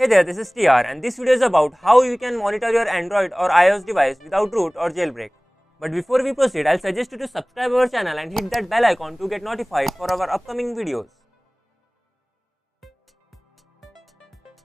Hey there, this is TR and this video is about how you can monitor your Android or iOS device without root or jailbreak. But before we proceed, I'll suggest you to subscribe our channel and hit that bell icon to get notified for our upcoming videos.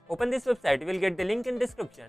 Open this website, you will get the link in description.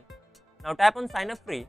Now tap on sign up free,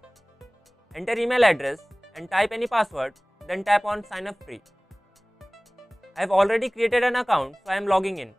enter email address and type any password, then tap on sign up free. I have already created an account, so I am logging in.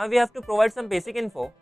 Now we have to provide some basic info.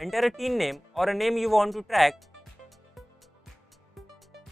Enter a teen name or a name you want to track.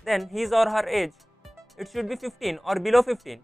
Then his or her age. It should be 15 or below 15.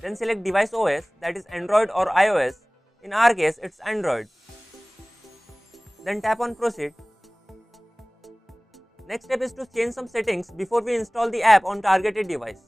Then select device OS that is Android or iOS. In our case it's Android. Then tap on proceed. Next step is to change some settings before we install the app on targeted device.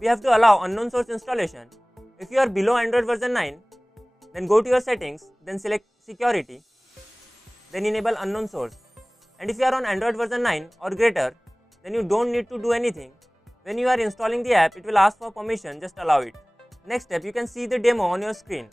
We have to allow unknown source installation. If you are below Android version 9, then go to your settings, then select security, then enable unknown source. And if you are on Android version 9 or greater, then you don't need to do anything. When you are installing the app, it will ask for permission, just allow it. Next step, you can see the demo on your screen.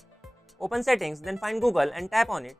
Open settings, then find Google and tap on it.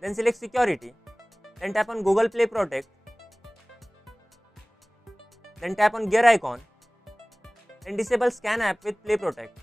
Then select security, then tap on Google Play Protect, then tap on gear icon and disable scan app with play protect.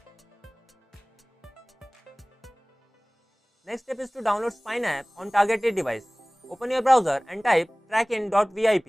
Next step is to download Spine app on targeted device. Open your browser and type trackin.vip.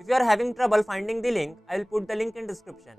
If you are having trouble finding the link, I will put the link in description.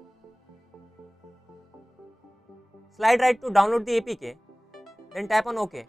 Slide right to download the APK, then tap on OK.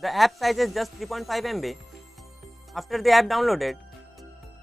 The app size is just 3.5 MB. After the app downloaded,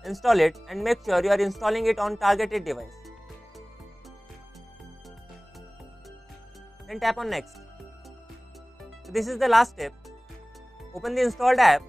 install it and make sure you are installing it on targeted device. Then tap on next. So this is the last step. Open the installed app.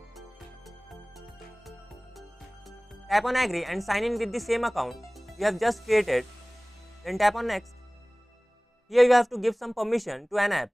Tap on agree and sign in with the same account you have just created. Then tap on next. Here you have to give some permission to an app.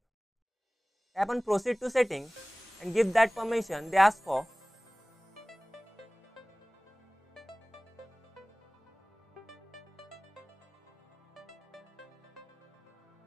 Tap on proceed to setting and give that permission they ask for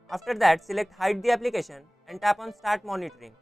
After that, select hide the application and tap on start monitoring.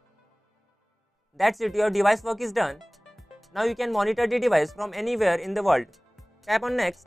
That's it, your device work is done. Now you can monitor the device from anywhere in the world. Tap on next.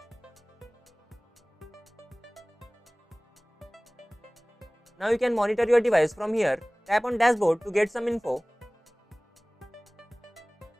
Now you can monitor your device from here. Tap on dashboard to get some info.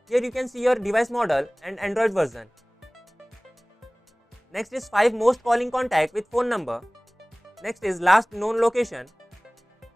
Here you can see your device model and Android version. Next is 5 most calling contact with phone number Next is last known location.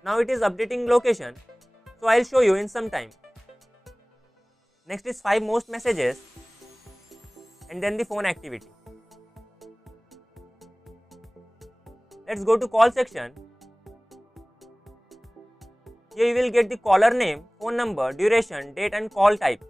Now it is updating location. So I'll show you in some time. Next is 5 most messages and then the phone activity. Let's go to call section. Here you will get the caller name, phone number, duration, date and call type.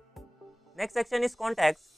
Next section is contacts.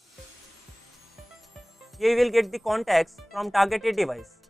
Here you will get the contacts from targeted device.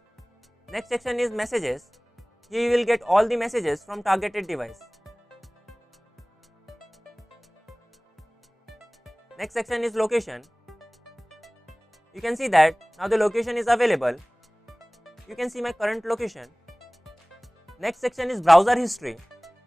Next section is messages. Here you will get all the messages from targeted device. Next section is location. You can see that now the location is available. You can see my current location. Next section is browser history.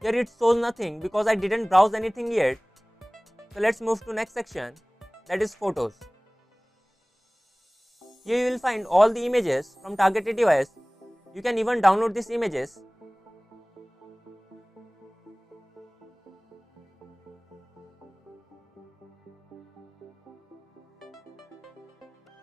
Here it shows nothing because I didn't browse anything yet. So let's move to next section that is photos. Here you will find all the images from targeted device you can even download these images.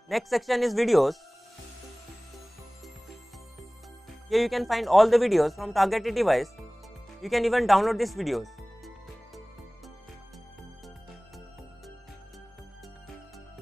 Next section is videos. Here you can find all the videos from targeted device. You can even download these videos.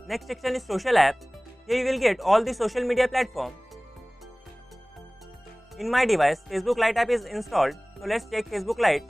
Next section is social apps. Here you will get all the social media platform in my device, Facebook Lite app is installed. So let's check Facebook Lite.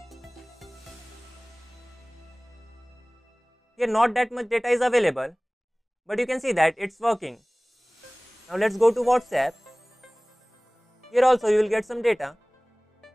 Here not that much data is available, but you can see that it's working. Now let's go to WhatsApp. Here also you will get some data,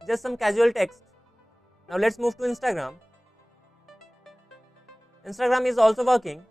just some casual text. Now let's move to Instagram. Instagram is also working.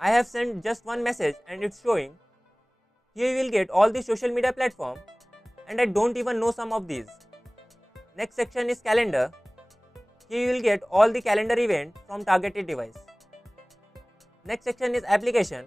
I have sent just one message and it's showing. Here you will get all the social media platform and I don't even know some of these. Next section is calendar. Here you will get all the calendar event from targeted device. Next section is application.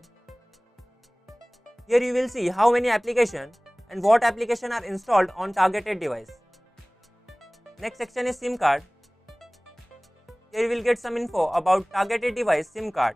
Here you will see how many application and what application are installed on targeted device. Next section is SIM card. Here you will get some info about targeted device SIM card.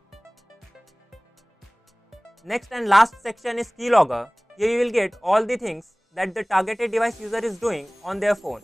Next and last section is keylogger. Here you will get all the things that the targeted device user is doing on their phone,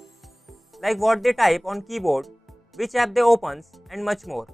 like what they type on keyboard, which app they opens and much more.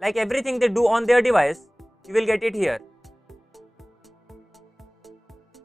Like everything they do on their device, you will get it here.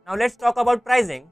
Now let's talk about pricing.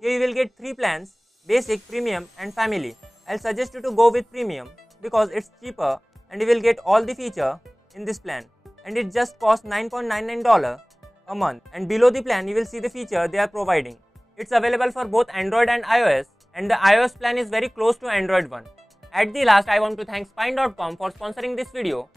Here you will get 3 plans, basic, premium and family. I'll suggest you to go with premium because it's cheaper and you will get all the feature in this plan and it just costs $9.99 a month and below the plan you will see the feature they are providing. It's available for both Android and iOS and the iOS plan is very close to Android one. At the last I want to thank Spine.com for sponsoring this video.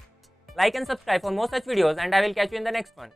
Like and subscribe for more such videos and I will catch you in the next one.